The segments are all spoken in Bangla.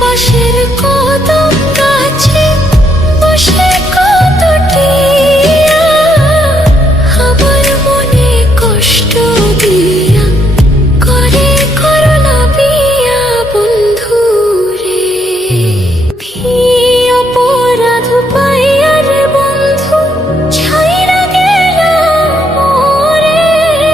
পাশের কথা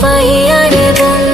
পাইয়া রে বন্ধু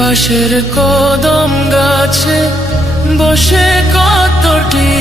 পাশের কদম গাছে বসে কতটি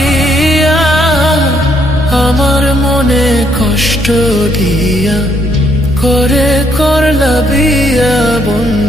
আমার মনে কষ্ট দিয়া করে করলা বিয়া বন্ধু।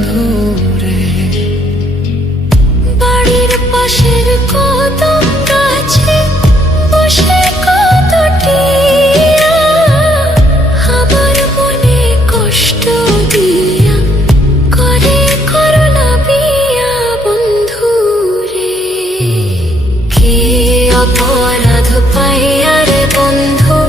অপরাধ পাই আরে বন্ধু।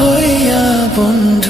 হইয়া বন্ধু।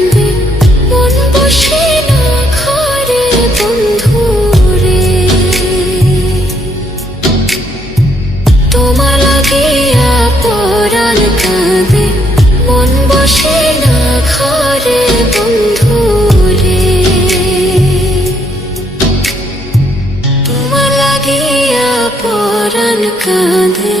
কাঁদে